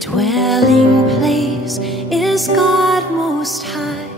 dwelling place is God Most High,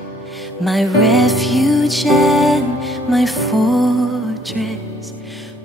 my refuge and my fortress.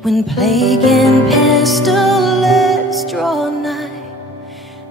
When plague and pestilence draw nigh,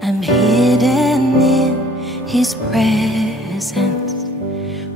I'm hidden in His presence.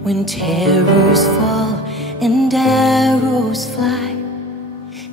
When terrors fall and arrows fly,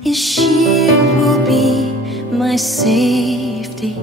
His shield will be my safety.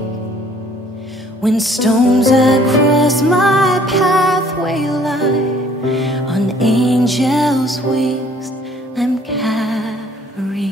When stones across my pathway lie, on angels' wings I'm carried.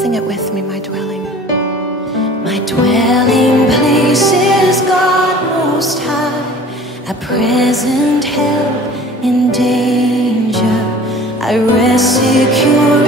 Sing it with me, my dwelling. My dwelling place is God Most High, a present help in danger. I rest secure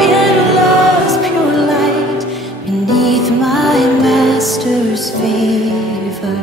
Master's favor.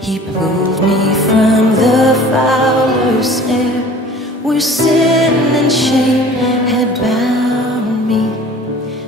He pulled me from the fowler's snare where sin and shame had bound me.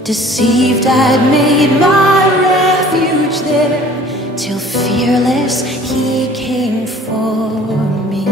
Deceived, I'd made my refuge there till fearless he came for me.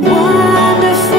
Wonderful,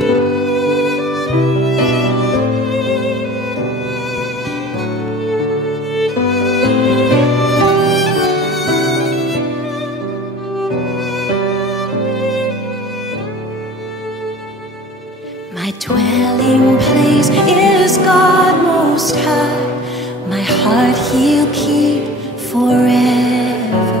dwelling place is God Most High. My heart He'll keep forever.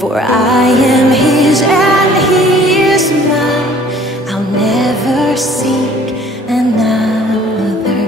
For I am His and He is mine. I'll never seek another.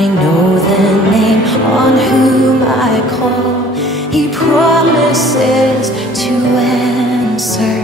I know the name on whom I call. He promises to answer.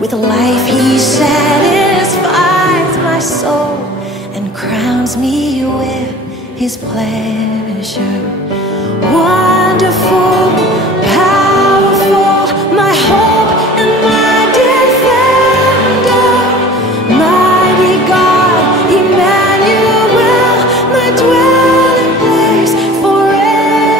With life He my soul and crowns me with His pleasure.